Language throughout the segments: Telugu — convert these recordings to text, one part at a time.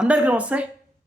అందరికీ నమస్తే.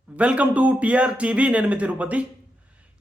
వెల్కమ్ టు టిఆర్ టీవీ నేను మీ తిరుపతి.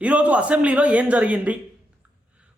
ఈరోజు అసెంబ్లీలో ఏం జరిగింది?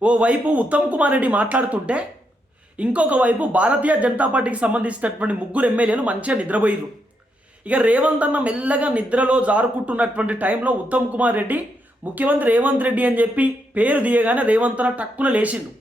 ఓవైపు ఉత్తమ్ కుమార్ రెడ్డి మాట్లాడుతుంటే ఇంకొక వైపు భారతీయ జనతా పార్టీకి సంబంధించినటువంటి ముగ్గురు ఎమ్మెల్యేలు మంచిగా నిద్రపోయారు ఇక రేవంత్ అన్న మెల్లగా నిద్రలో జారుకుంటున్నటువంటి టైంలో ఉత్తమ్ కుమార్ రెడ్డి ముఖ్యమంత్రి రేవంత్ రెడ్డి అని చెప్పి పేరు దియగానే రేవంత్ అన్న టక్కున లేచిండు.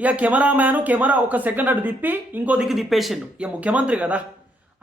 ఇక కెమెరామ్యాను కెమెరా ఒక సెకండ్ అటు తిప్పి ఇంకో దిక్కు తిప్పేసిండు. ఇక ముఖ్యమంత్రి కదా.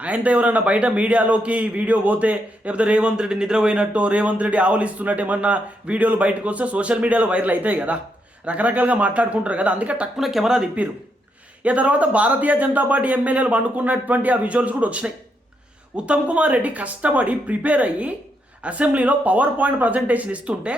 ఆయనతో ఎవరన్నా బయట మీడియాలోకి వీడియో పోతే లేకపోతే రేవంత్ రెడ్డి నిద్రపోయినట్టు రేవంత్ రెడ్డి ఆవలిస్తున్నట్టు ఏమన్నా వీడియోలు బయటకు వస్తే సోషల్ మీడియాలో వైరల్ అవుతాయి కదా. రకరకాలుగా మాట్లాడుకుంటారు కదా అందుకే టక్కున కెమెరా తిప్పారు ఇక తర్వాత భారతీయ జనతా పార్టీ ఎమ్మెల్యేలు పండుకున్నటువంటి ఆ విజువల్స్ కూడా వచ్చినాయి. ఉత్తమ్ కుమార్ రెడ్డి కష్టపడి ప్రిపేర్ అయ్యి అసెంబ్లీలో పవర్ పాయింట్ ప్రజెంటేషన్ ఇస్తుంటే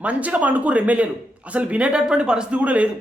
మంచిగా పండుకుర్రు ఎమ్మెల్యేలు. అసలు వినేటటువంటి పరిస్థితి కూడా లేదు.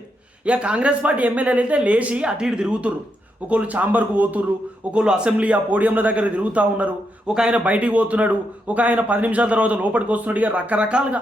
ఇక కాంగ్రెస్ పార్టీ ఎమ్మెల్యేలు అయితే లేచి అటు ఇటు తిరుగుతుర్రు. ఒకళ్ళు ఛాంబర్కు పోతుర్రు ఒకళ్ళు అసెంబ్లీ ఆ పోడియంల దగ్గర తిరుగుతూ ఉన్నారు. ఒక ఆయన బయటికి పోతున్నాడు ఒక ఆయన పది నిమిషాల తర్వాత లోపలికి వస్తున్నాడు. ఇక రకరకాలుగా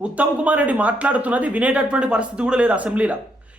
ఉత్తమ్ కుమార్ రెడ్డి మాట్లాడుతున్నది వినేటటువంటి పరిస్థితి కూడా లేదు అసెంబ్లీలో.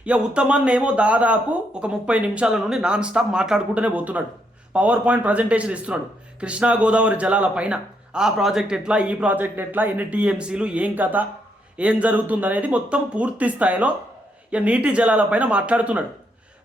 ఇక ఉత్తమాన్ని ఏమో దాదాపు ఒక ముప్పై నిమిషాల నుండి నాన్ స్టాప్ మాట్లాడుకుంటూనే పోతున్నాడు. పవర్ పాయింట్ ప్రజెంటేషన్ ఇస్తున్నాడు. కృష్ణా గోదావరి జలాల పైన ఆ ప్రాజెక్ట్ ఎట్లా ఈ ప్రాజెక్ట్ ఎట్లా ఎన్ని టీఎంసీలు ఏం కథ ఏం జరుగుతుంది అనేది మొత్తం పూర్తి స్థాయిలో ఇక నీటి జలాల పైన మాట్లాడుతున్నాడు.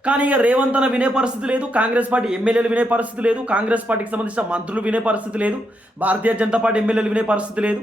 కానీ ఇక రేవంత్ అన్న వినే పరిస్థితి లేదు కాంగ్రెస్ పార్టీ ఎమ్మెల్యేలు వినే పరిస్థితి లేదు కాంగ్రెస్ పార్టీకి సంబంధించిన మంత్రులు వినే పరిస్థితి లేదు భారతీయ జనతా పార్టీ ఎమ్మెల్యేలు వినే పరిస్థితి లేదు.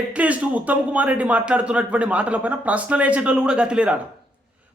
అట్లీస్ట్ ఉత్తమ్ కుమార్ రెడ్డి మాట్లాడుతున్నటువంటి మాటలపైన ప్రశ్నలు వేసేటోళ్ళు కూడా గతి లేరాడ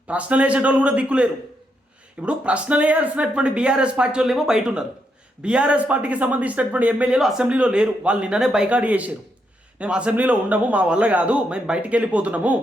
ప్రశ్నలు వేసేటోళ్ళు కూడా దిక్కులేరు ఇప్పుడు ప్రశ్నలు వేయాల్సినటువంటి బీఆర్ఎస్ పార్టీ వాళ్ళు ఏమో బయట ఉన్నారు. బీఆర్ఎస్ పార్టీకి సంబంధించినటువంటి ఎమ్మెల్యేలు అసెంబ్లీలో లేరు. వాళ్ళు నిన్ననే బైకాట్ చేశారు. మేము అసెంబ్లీలో ఉండము మా వల్ల కాదు మేము బయటికి వెళ్ళిపోతున్నాము.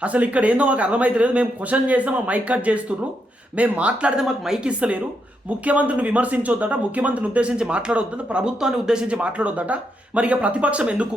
అసలు ఇక్కడ ఏందో మాకు అర్థమైతలేదు. మేము క్వశ్చన్ చేస్తే మా మైక్ కట్ చేస్తున్నారు మేము మాట్లాడితే మాకు మైక్ ఇస్తలేరు. ముఖ్యమంత్రిని విమర్శించొద్దట ముఖ్యమంత్రిని ఉద్దేశించి మాట్లాడొద్దట ప్రభుత్వాన్ని ఉద్దేశించి మాట్లాడొద్దట. మరి ఇక ప్రతిపక్షం ఎందుకు?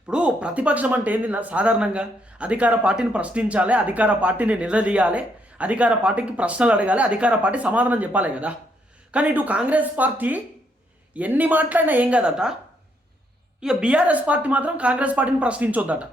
ఇప్పుడు ప్రతిపక్షం అంటే ఏంది? సాధారణంగా అధికార పార్టీని ప్రశ్నించాలి అధికార పార్టీని నిలదీయాలి అధికార పార్టీకి ప్రశ్నలు అడగాలి అధికార పార్టీ సమాధానం చెప్పాలి కదా. కానీ ఇటు కాంగ్రెస్ పార్టీ ఎన్ని మాట్లాడినా ఏం కాదట? ఇక బీఆర్ఎస్ పార్టీ మాత్రం కాంగ్రెస్ పార్టీని ప్రశ్నించొద్దట.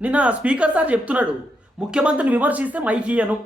నిన్న స్పీకర్ సార్ చెప్తున్నాడు ముఖ్యమంత్రిని విమర్శిస్తే మైక్ ఇయ్యను.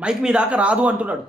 మైక్ మీ దాకా రాదు అంటున్నాడు.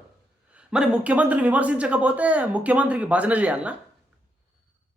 మరి ముఖ్యమంత్రిని విమర్శించకపోతే ముఖ్యమంత్రికి భజన చేయాలనా?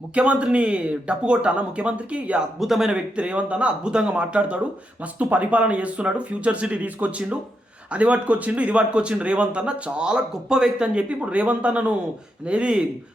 ముఖ్యమంత్రిని డప్పు కొట్టాలా? ముఖ్యమంత్రికి అద్భుతమైన వ్యక్తి రేవంత్ అన్న అద్భుతంగా మాట్లాడతాడు. మస్తు పరిపాలన చేస్తున్నాడు. ఫ్యూచర్ సిటీ తీసుకొచ్చిండు. అది పట్టుకొచ్చిండు ఇది పట్టుకొచ్చిండు రేవంత్ అన్న. చాలా గొప్ప వ్యక్తి అని చెప్పి ఇప్పుడు రేవంత్ అన్నను అనేది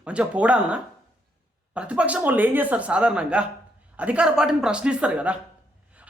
మంచిగా పోడాలనా? ప్రతిపక్షం వాళ్ళు ఏం చేస్తారు సాధారణంగా? అధికార పార్టీని ప్రశ్నిస్తారు కదా.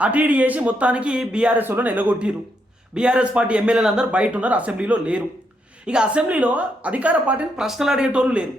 అటు ఇటు చేసి మొత్తానికి బీఆర్ఎస్ వాళ్ళు నిలగొట్టిరు బీఆర్ఎస్ పార్టీ ఎమ్మెల్యేలు అందరూ బయట ఉన్నారు అసెంబ్లీలో లేరు. ఇక అసెంబ్లీలో అధికార పార్టీని ప్రశ్నలు అడిగేటోళ్ళు లేరు.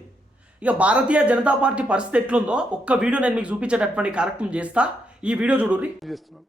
ఇక భారతీయ జనతా పార్టీ పరిస్థితి ఎట్లుందో ఒక్క వీడియో నేను మీకు చూపించేటటువంటి కార్యక్రమం చేస్తా. ఈ వీడియో చూడుర్రి. చేస్తున్నాం?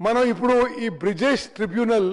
మనం ఇప్పుడు ఈ బ్రిజేష్ ట్రిబ్యునల్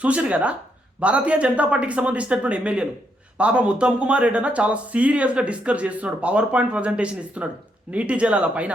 చూసారు కదా? భారతీయ జనతా పార్టీకి సంబంధించినటువంటి ఎమ్మెల్యేలు. పాపం ఉత్తమ్ కుమార్ రెడ్డి అన్న చాలా సీరియస్గా డిస్కస్ చేస్తున్నాడు. పవర్ పాయింట్ ప్రజెంటేషన్ ఇస్తున్నాడు నీటి జలాల పైన.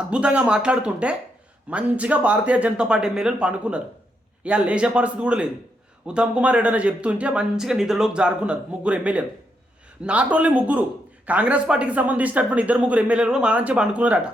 అద్భుతంగా మాట్లాడుతుంటే మంచిగా భారతీయ జనతా పార్టీ ఎమ్మెల్యేలు పండుకున్నారు. ఇక లేచే పరిస్థితి కూడా లేదు. ఉత్తమ్ కుమార్ రెడ్డి చెప్తుంటే మంచిగా నిధుల్లోకి జారుకున్నారు ముగ్గురు ఎమ్మెల్యేలు. నాట్ ఓన్లీ ముగ్గురు కాంగ్రెస్ పార్టీకి సంబంధించినటువంటి ఇద్దరు ముగ్గురు ఎమ్మెల్యేలు కూడా మంచిగా పండుకున్నారట.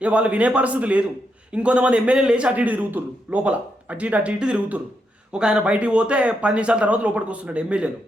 ఇక వాళ్ళు వినే పరిస్థితి లేదు. ఇంకొంతమంది ఎమ్మెల్యేలు లేచి అటు ఇటు తిరుగుతుర్రు లోపల. అటు ఇటు అటు ఇటు తిరుగుతుర్రు. ఒక ఆయన బయటికి పోతే పది నిమిషాల తర్వాత లోపలికి వస్తున్నాడు ఎమ్మెల్యేలు.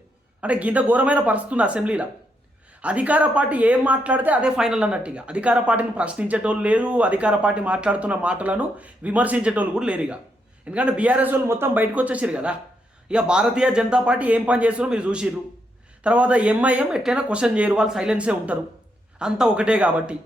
అంటే గింత ఘోరమైన పరిస్థితి ఉంది అసెంబ్లీలో. అధికార పార్టీ ఏం మాట్లాడితే అదే ఫైనల్ అన్నట్టుగా అధికార పార్టీని ప్రశ్నించేటోళ్ళు లేరు అధికార పార్టీ మాట్లాడుతున్న మాటలను విమర్శించేటోళ్ళు కూడా లేరు ఇక. ఎందుకంటే బీఆర్ఎస్ వాళ్ళు మొత్తం బయటకు వచ్చేసారు కదా. ఇక భారతీయ జనతా పార్టీ ఏం పని చేస్తున్నారో మీరు చూసిర్రు. తర్వాత ఎంఐఎం ఎట్లయినా క్వశ్చన్ చేయరు వాళ్ళు సైలెన్సే ఉంటారు. అంతా ఒకటే కాబట్టి.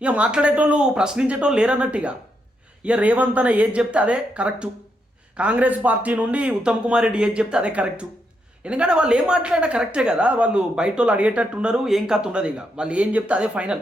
ఇక మాట్లాడేటోళ్ళు ప్రశ్నించేటోళ్ళు లేరన్నట్టుగా ఇక. రేవంత్ అన్న ఏది చెప్తే అదే కరెక్టు కాంగ్రెస్ పార్టీ నుండి ఉత్తమ్ కుమార్ రెడ్డి ఏది చెప్తే అదే కరెక్టు ఎందుకంటే వాళ్ళు ఏం మాట్లాడినా కరెక్టే కదా. వాళ్ళు బయట వాళ్ళు అడిగేటట్టు ఉండరు ఏం కథ ఉండదు ఇక. వాళ్ళు ఏం చెప్తే అదే ఫైనల్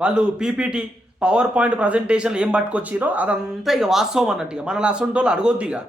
వాళ్ళు పీపీటీ పవర్ పాయింట్ ప్రజెంటేషన్లు ఏం పట్టుకొచ్చిరో అదంతా ఇక వాస్తవం అన్నట్టు ఇక. మన అసొంటి వాళ్ళు అడగొద్దు ఇక.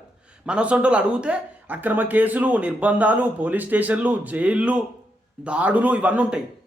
మన అసొంటి వాళ్ళు అడిగితే అక్రమ కేసులు నిర్బంధాలు పోలీస్ స్టేషన్లు జైళ్ళు దాడులు ఇవన్నీ ఉంటాయి.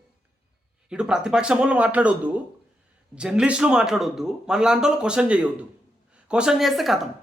ఇటు ప్రతిపక్షం వాళ్ళు మాట్లాడొద్దు జర్నలిస్టులు మాట్లాడొద్దు మన లాంటి వాళ్ళు క్వశ్చన్ చేయొద్దు. క్వశ్చన్ చేస్తే కథం.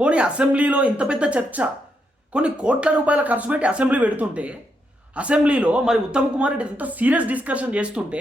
పోనీ అసెంబ్లీలో ఇంత పెద్ద చర్చ కొన్ని కోట్ల రూపాయల ఖర్చు పెట్టి అసెంబ్లీ పెడుతుంటే అసెంబ్లీలో మరి ఉత్తమ్ కుమార్ రెడ్డి ఎంత సీరియస్ డిస్కషన్ చేస్తుంటే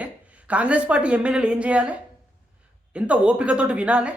కాంగ్రెస్ పార్టీ ఎమ్మెల్యేలు ఏం చేయాలి? ఎంత ఓపికతోటి వినాలి?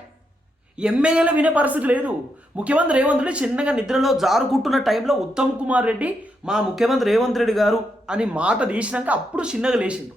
ఎమ్మెల్యేలు వినే పరిస్థితి లేదు. ముఖ్యమంత్రి రేవంత్ రెడ్డి చిన్నగా నిద్రలో జారుకుంటున్న టైంలో ఉత్తమ్ కుమార్ రెడ్డి మా ముఖ్యమంత్రి రేవంత్ రెడ్డి గారు అని మాట తీసినాక అప్పుడు చిన్నగా లేచిండు.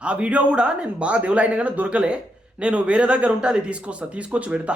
ఆ వీడియో కూడా నేను బాగా దేవులైన కానీ దొరకలే. నేను వేరే దగ్గర ఉంటే అది తీసుకొస్తా తీసుకొచ్చి పెడతా.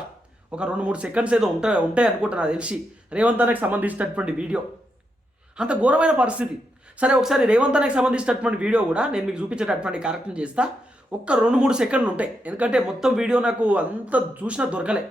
ఒక రెండు మూడు సెకండ్స్ ఏదో ఉంటాయి ఉంటాయి అనుకుంటున్నా తెలిసి. రేవంత్ అన్నకి సంబంధించినటువంటి వీడియో. అంత ఘోరమైన పరిస్థితి. సరే ఒకసారి రేవంత్ అన్నకి సంబంధించినటువంటి వీడియో కూడా నేను మీకు చూపించేటటువంటి కార్యక్రమం చేస్తా. ఒక్క రెండు మూడు సెకండ్లు ఉంటాయి. ఎందుకంటే మొత్తం వీడియో నాకు అంత చూసినా దొరకలే.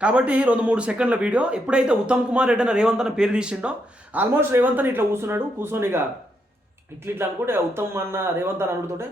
కాబట్టి రెండు మూడు సెకండ్ల వీడియో ఎప్పుడైతే ఉత్తమ్ కుమార్ రెడ్డి అన్న రేవంత్ అన్న పేరు తీసిండో ఆల్మోస్ట్ రేవంత్ అని ఇట్లా కూర్చున్నాడు. కూర్చొని ఇక ఇట్లా ఇట్లా అనుకుంటే ఉత్తమ్ అన్న రేవంత్ అని అనుకుంటుంటే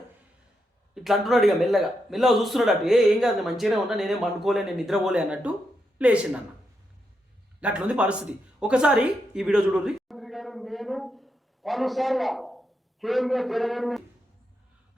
ఇట్లా అంటున్నాడు ఇక మెల్లగా. మెల్లగా చూస్తున్నాడు అటు. ఏ ఏం కాదు నేను మంచిగానే ఉన్నా నేనేం పండుకోలే నేను నిద్రపోలే అన్నట్టు లేచిండు అన్న అట్లుంది పరిస్థితి. ఒకసారి ఈ వీడియో చూడండి.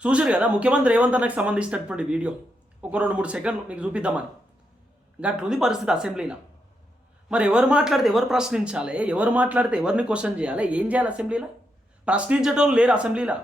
చూసారు కదా ముఖ్యమంత్రి రేవంత్ అన్నకు సంబంధించినటువంటి వీడియో. ఒక రెండు మూడు సెకండ్లు మీకు చూపిద్దామని. గట్లుంది పరిస్థితి అసెంబ్లీలో. మరి ఎవరు మాట్లాడితే ఎవరు ప్రశ్నించాలి? ఎవరు మాట్లాడితే ఎవరిని క్వశ్చన్ చేయాలి? ఏం చేయాలి అసెంబ్లీలో? ప్రశ్నించేటోళ్ళు లేరు అసెంబ్లీలో.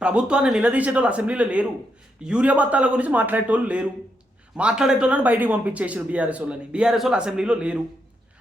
ప్రభుత్వాన్ని నిలదీసేటోళ్ళు అసెంబ్లీలో లేరు. యూరియా బత్తాల గురించి మాట్లాడేటోళ్ళు లేరు. మాట్లాడేటోళ్ళని బయటికి పంపించేసారు బీఆర్ఎస్ వాళ్ళని. బీఆర్ఎస్ వాళ్ళు అసెంబ్లీలో లేరు.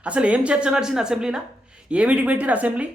అసలు ఏం చర్చ నడిచింది అసెంబ్లీలో? ఏమిటికి పెట్టిరు అసెంబ్లీ?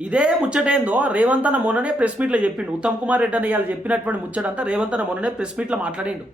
ఇదే ముచ్చటేందో రేవంత్ అన్న మొన్ననే ప్రెస్ మీట్లో చెప్పిండు. ఉత్తమ్ కుమార్ రెడ్డి అని ఇవాళ చెప్పినటువంటి ముచ్చటంతా రేవంత్ అన్న మొన్ననే ప్రెస్ మీట్లో మాట్లాడిండు.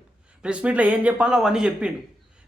ప్రెస్ మీట్లో ఏం చెప్పాలో అవన్నీ చెప్పిండు.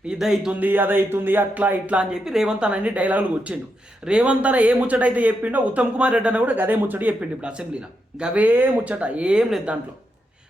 ఇదైతుంది అదైతుంది అట్లా ఇట్లా అని చెప్పి రేవంత్ అన్న అన్ని డైలాగులు వచ్చిండు రేవంత్ అన్న ఏ ముచ్చట అయితే చెప్పిండో ఉత్తమ్ కుమార్ రెడ్డి అన్న కూడా గదే ముచ్చట చెప్పిండు ఇప్పుడు అసెంబ్లీలో. గవే ముచ్చట ఏం లేదు దాంట్లో.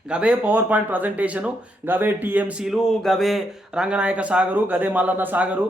గవే పవర్ పాయింట్ ప్రజెంటేషను గవే టీఎంసీలు గవే రంగనాయక సాగరు గదే మల్లన్న సాగరు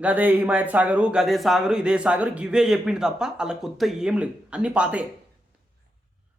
గదే హిమాయత్ సాగరు గదే సాగరు ఇదే సాగరు ఇవే చెప్పిండు తప్ప అలా కొత్త ఏం లేవు. అన్ని పాతే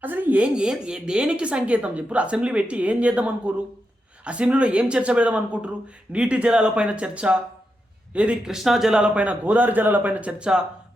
అసలు ఏం ఏ దేనికి సంకేతం చెప్పురు అసెంబ్లీ పెట్టి ఏం చేద్దాం అనుకోరు? అసెంబ్లీలో ఏం చర్చ పెడదాం అనుకుంటారు నీటి జలాలపైన చర్చ ఏది కృష్ణా జలాలపైన గోదావరి జలాలపైన చర్చ?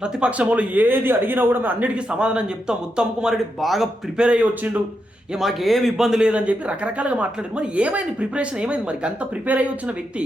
ప్రతిపక్షములు ఏది అడిగినా కూడా మేము అన్నిటికీ సమాధానం చెప్తాం. ఉత్తమ్ కుమార్ రెడ్డి బాగా ప్రిపేర్ అయ్యి వచ్చిండు. ఏ మాకేం ఇబ్బంది లేదని చెప్పి రకరకాలుగా మాట్లాడారు. మరి ఏమైంది ప్రిపరేషన్ ఏమైంది మరి? అంత ప్రిపేర్ అయ్యి వచ్చిన వ్యక్తి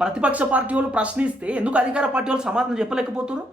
ప్రతిపక్ష పార్టీ వాళ్ళు ప్రశ్నిస్తే ఎందుకు అధికార పార్టీ వాళ్ళు సమాధానం చెప్పలేకపోతున్నారు?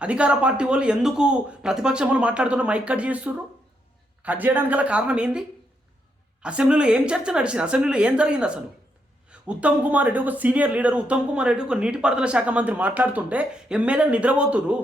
అధికార పార్టీ వాళ్ళు ఎందుకు ప్రతిపక్షం వాళ్ళు మాట్లాడుతున్న మైక్ కట్ చేస్తున్నారు? కట్ చేయడానికి గల కారణం ఏంది? అసెంబ్లీలో ఏం చర్చ నడిచింది? అసెంబ్లీలో ఏం జరిగింది అసలు? ఉత్తమ్ కుమార్ రెడ్డి ఒక సీనియర్ లీడర్ ఉత్తమ్ కుమార్ రెడ్డి ఒక నీటిపారుదల శాఖ మంత్రి మాట్లాడుతుంటే ఎమ్మెల్యే నిద్రపోతురు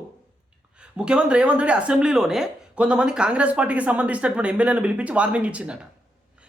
ముఖ్యమంత్రి రేవంత్ రెడ్డి అసెంబ్లీలోనే కొంతమంది కాంగ్రెస్ పార్టీకి సంబంధించినటువంటి ఎమ్మెల్యేలను పిలిపించి వార్నింగ్ ఇచ్చిందట.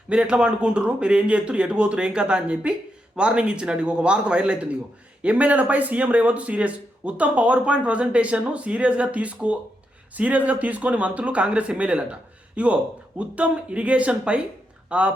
మీరు ఎట్లా వండుకుంటారు మీరు ఏం చేస్తారు ఎటు పోతురు ఏం కథ అని చెప్పి వార్నింగ్ ఇచ్చిందండి ఒక వార్త వైరల్ అవుతుంది. ఇగో ఎమ్మెల్యేలపై CM Revanth serious. Uttam power point ప్రజెంటేషన్ను సీరియస్గా తీసుకో సీరియస్గా తీసుకొని మంత్రులు కాంగ్రెస్ ఎమ్మెల్యేలట. ఇగో ఉత్తమ్ ఇరిగేషన్పై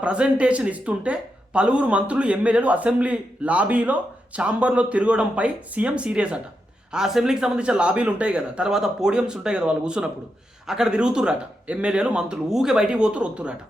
ప్రజెంటేషన్ ఇస్తుంటే పలువురు మంత్రులు ఎమ్మెల్యేలు అసెంబ్లీ లాబీలో ఛాంబర్లో తిరగడంపై సీఎం సీరియస్ అట. ఆ అసెంబ్లీకి సంబంధించిన లాబీలు ఉంటాయి కదా తర్వాత పోడియంస్ ఉంటాయి కదా వాళ్ళు కూర్చున్నప్పుడు అక్కడ తిరుగుతుర్రట. ఎమ్మెల్యేలు మంత్రులు ఊకే బయటికి పోతురు వస్తురట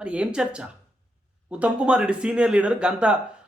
మరి ఏం చర్చ? ఉత్తమ్ కుమార్ రెడ్డి సీనియర్ లీడర్ గంత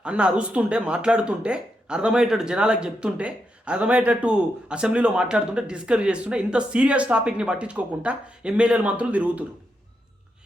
అన్న అరుస్తుంటే మాట్లాడుతుంటే అర్థమయ్యేటట్టు జనాలకు చెప్తుంటే అర్థమయ్యేటట్టు అసెంబ్లీలో మాట్లాడుతుంటే డిస్కస్ చేస్తుంటే ఇంత సీరియస్ టాపిక్ని పట్టించుకోకుండా ఎమ్మెల్యేలు మంత్రులు తిరుగుతురు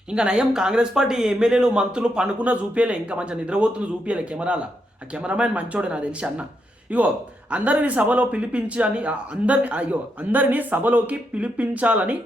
ఇంకా నయం కాంగ్రెస్ పార్టీ ఎమ్మెల్యేలు మంత్రులు పండుకున్న చూపించలే ఇంకా మంచిగా నిద్రపోతున్న చూపించలే కెమెరాల. ఆ కెమెరామ్యాన్ మంచోడే నాకు తెలిసి అన్న. ఇగో అందరిని సభలో పిలిపించి అని అందరిని అయ్యో అందరినీ సభలోకి పిలిపించాలని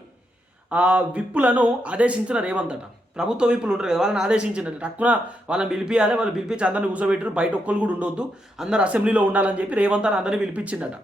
ఆ విప్పులను ఆదేశించిన రేవంత్ అట. ప్రభుత్వ విప్పులు ఉంటారు కదా వాళ్ళని ఆదేశించినట్టు. టక్కున వాళ్ళని పిలిపియాలి వాళ్ళు పిలిపించి అందరిని కూర్చోబెట్టారు బయట ఒక్కరు కూడా ఉండొద్దు. అందరు అసెంబ్లీలో ఉండాలని చెప్పి రేవంత్ అని అందరినీ పిలిపించిందట.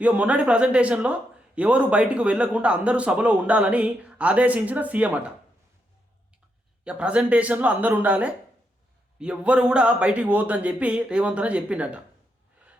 ఇక మొన్నటి ప్రజెంటేషన్లో ఎవరు బయటికి వెళ్ళకుండా అందరూ సభలో ఉండాలని ఆదేశించిన సీఎం అట. ఇక ప్రజెంటేషన్లో అందరు ఉండాలి ఎవ్వరు కూడా బయటికి పోవద్దని చెప్పి రేవంత్ అని చెప్పిండట.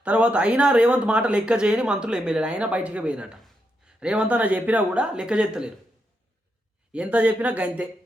తర్వాత అయినా రేవంత్ మాట లెక్క చేయని మంత్రులు ఎమ్మెల్యేలు అయినా బయటికి పోయినట. రేవంత్ అన్న చెప్పినా కూడా లెక్క చేస్తలేరు. ఎంత చెప్పినా గంతే.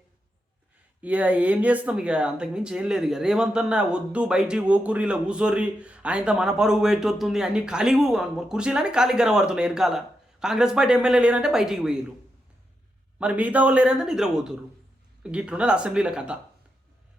ఇక ఏం చేస్తాం ఇక? అంతకుమించి ఏం లేదు ఇక. రేవంత్ అన్న వద్దు బయటికి ఓకుర్రి ఇలా కూసొర్రి ఆయనతో మన పరువు పెట్టొస్తుంది అన్ని ఖాళీ కుర్చీలని ఖాళీ కనబడుతున్నాయి వెనకాల. కాంగ్రెస్ పార్టీ ఎమ్మెల్యే లేరంటే బయటికి పోయిర్రు. మరి మిగతా వాళ్ళు లేరంటే నిద్రపోతుర్రు. గిట్లున్నది అసెంబ్లీల కథ.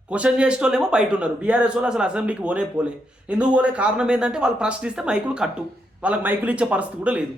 క్వశ్చన్ చేసేటోళ్ళేమో బయట ఉన్నారు బీఆర్ఎస్ వాళ్ళు అసలు అసెంబ్లీకి పోలే పోలే. ఎందుకు పోలే? కారణం ఏంటంటే వాళ్ళు ప్రశ్నిస్తే మైకులు కట్టు. వాళ్ళకి మైకులు ఇచ్చే పరిస్థితి కూడా లేదు.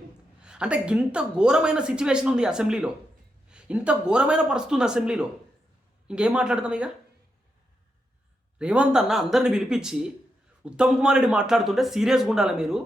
అంటే ఇంత ఘోరమైన సిచ్యువేషన్ ఉంది అసెంబ్లీలో ఇంత ఘోరమైన పరిస్థితి ఉంది అసెంబ్లీలో ఇంకేం మాట్లాడతాం ఇక? రేవంత్ అన్న అందరిని పిలిపించి ఉత్తమ్ కుమార్ రెడ్డి మాట్లాడుతుంటే సీరియస్గా ఉండాలి మీరు.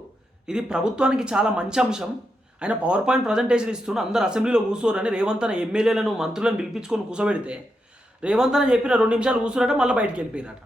ఇది ప్రభుత్వానికి చాలా మంచి అంశం. ఆయన పవర్ పాయింట్ ప్రజెంటేషన్ ఇస్తున్న అందరు అసెంబ్లీలో కూర్చోరని రేవంత్ అన్న ఎమ్మెల్యేలను మంత్రులను పిలిపించుకొని కూర్చోబెడితే రేవంత్ అని చెప్పిన రెండు నిమిషాలు కూర్చున్నట్టు మళ్ళీ బయటికి వెళ్ళిపోయినట.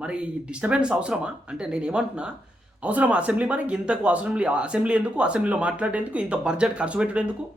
మరి ఈ డిస్టర్బెన్స్ అవసరమా? అంటే నేను ఏమంటున్నా అవసరం అసెంబ్లీ మరి? ఇంతకు అసెంబ్లీ అసెంబ్లీ ఎందుకు? అసెంబ్లీలో మాట్లాడేందుకు? ఇంత బడ్జెట్ ఖర్చు పెట్టేందుకు?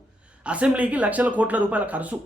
అసెంబ్లీకి లక్షల కోట్ల రూపాయల ఖర్చు.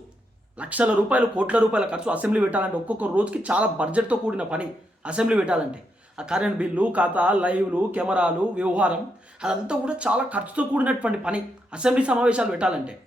లక్షల రూపాయలు కోట్ల రూపాయల ఖర్చు అసెంబ్లీ పెట్టాలంటే ఒక్కొక్క రోజుకి చాలా బడ్జెట్తో కూడిన పని అసెంబ్లీ పెట్టాలంటే. ఆ కరెంట్ బిల్లు ఖాతా లైవ్లు కెమెరాలు వ్యవహారం అదంతా కూడా చాలా ఖర్చుతో కూడినటువంటి పని అసెంబ్లీ సమావేశాలు పెట్టాలంటే.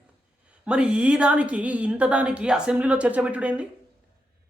మరి ఈ దానికి ఇంత దానికి అసెంబ్లీలో చర్చ పెట్టుడేంది?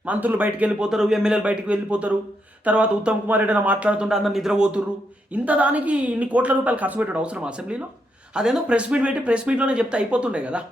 మంత్రులు బయటికి వెళ్ళిపోతారు ఎమ్మెల్యేలు బయటికి వెళ్ళిపోతారు తర్వాత ఉత్తమ్ కుమార్ రెడ్డి మాట్లాడుతుంటే అందరు నిద్రపోతుర్రు. ఇంత దానికి ఇన్ని కోట్ల రూపాయలు ఖర్చు పెట్టడం అవసరం అసెంబ్లీలో? అదేందో ప్రెస్ మీట్ పెట్టి ప్రెస్ మీట్లోనే చెప్తే అయిపోతుండే కదా.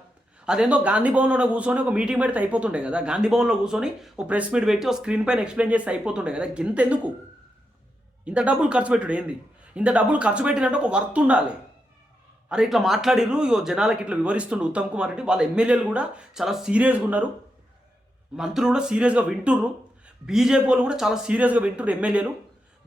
అదేందో గాంధీ భవన్లో కూర్చొని ఒక మీటింగ్ పెడితే అయిపోతుండే కదా. గాంధీ భవన్లో కూర్చొని ఒక ప్రెస్ మీట్ పెట్టి ఒక స్క్రీన్ పైన ఎక్స్ప్లెయిన్ చేస్తే అయిపోతుండే కదా. ఇంత ఎందుకు? ఇంత డబ్బులు ఖర్చు పెట్టుడు ఏంది ఇంత డబ్బులు ఖర్చు పెట్టినట్టు ఒక వర్త్ ఉండాలి. అరే ఇట్లా మాట్లాడిర్రు ఇగో జనాలకి ఇట్లా వివరిస్తుండు ఉత్తమ్ కుమార్ రెడ్డి. వాళ్ళ ఎమ్మెల్యేలు కూడా చాలా సీరియస్గా ఉన్నారు. మంత్రులు కూడా సీరియస్గా వింటుర్రు. బీజేపీ వాళ్ళు కూడా చాలా సీరియస్గా వింటుర్రు ఎమ్మెల్యేలు.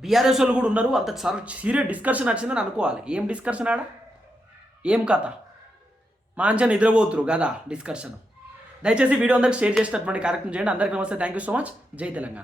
బీఆర్ఎస్ వాళ్ళు కూడా ఉన్నారు. అంత చాలా సీరియస్ డిస్కషన్ వచ్చిందని అనుకోవాలి. ఏం డిస్కషన్ ఆడ? ఏం కథ? మంచిగా నిద్రపోతురు కదా డిస్కషన్. దయచేసి వీడియో అందరికి షేర్ చేసినటువంటి కార్యక్రమం చేయండి. అందరికీ నమస్తే. Thank you so much. జై తెలంగాణ.